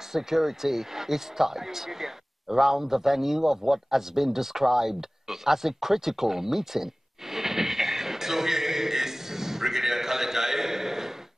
security is tight around the venue of what has been described as a critical meeting. So here is Brigadier.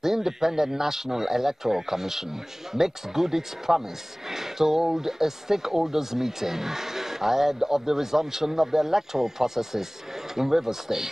The Independent National Electoral Commission makes good its promise to hold a stakeholders meeting ahead of the resumption of the electoral processes in Rivers State.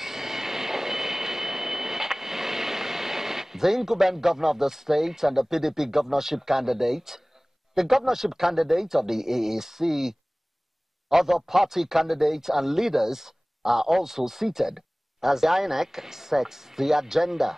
The incumbent governor of the state and the PDP governorship candidate, the governorship candidates of the AAC, other party candidates and leaders are also seated as the INEC sets the agenda.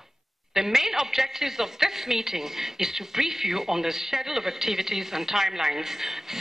The main objectives of this meeting is to brief you on the schedule of activities and timelines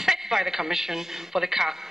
set by the Commission for the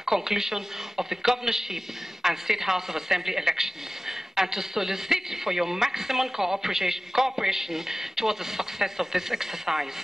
conclusion of the governorship and State House of Assembly elections and to solicit for your maximum cooperation, cooperation towards the success of this exercise.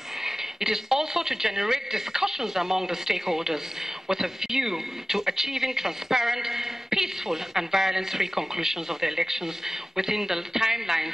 It is also to generate discussions among the stakeholders with a view to achieving transparent, peaceful, and violence-free conclusions of the elections within the timeline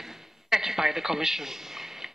set by the Commission.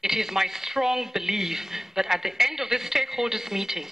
It is my strong belief that at the end of this stakeholders meeting,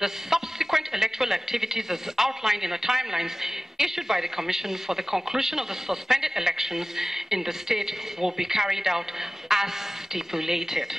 the subsequent electoral activities as outlined in the timelines issued by the Commission for the conclusion of the suspended elections in the state will be carried out as stipulated.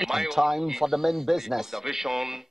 And time for the main business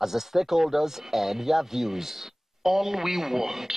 as the stakeholders add their views. All we want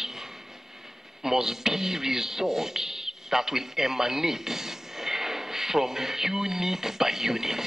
must be results that will emanate from unit by unit.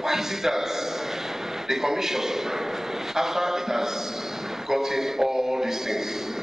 Why is it that the Commission, after it has gotten all these things,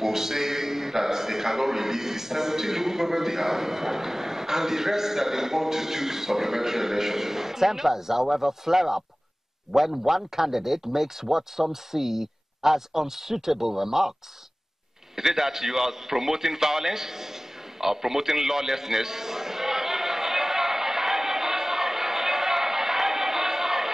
will say that they cannot release the 17 local government they have and the rest that they want to do supplementary election. Tempers, however, flare up when one candidate makes what some see as unsuitable remarks. Is it that you are promoting violence or promoting lawlessness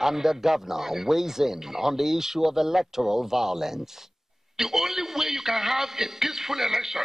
And the governor weighs in on the issue of electoral violence. The only way you can have a peaceful election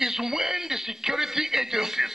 is when the security agencies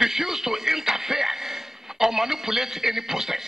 refuse to interfere or manipulate any process.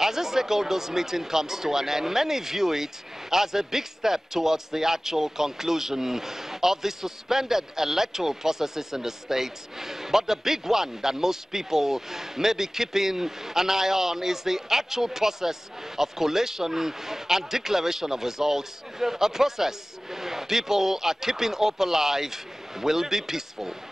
As the stakeholders meeting comes to an end, many view it as a big step towards the actual conclusion of the suspended electoral processes in the state. But the big one that most people may be keeping an eye on is the actual process of collation and declaration of results. A process people are keeping hope alive will be peaceful.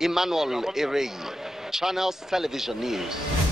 Emmanuel Erei, Channels Television News.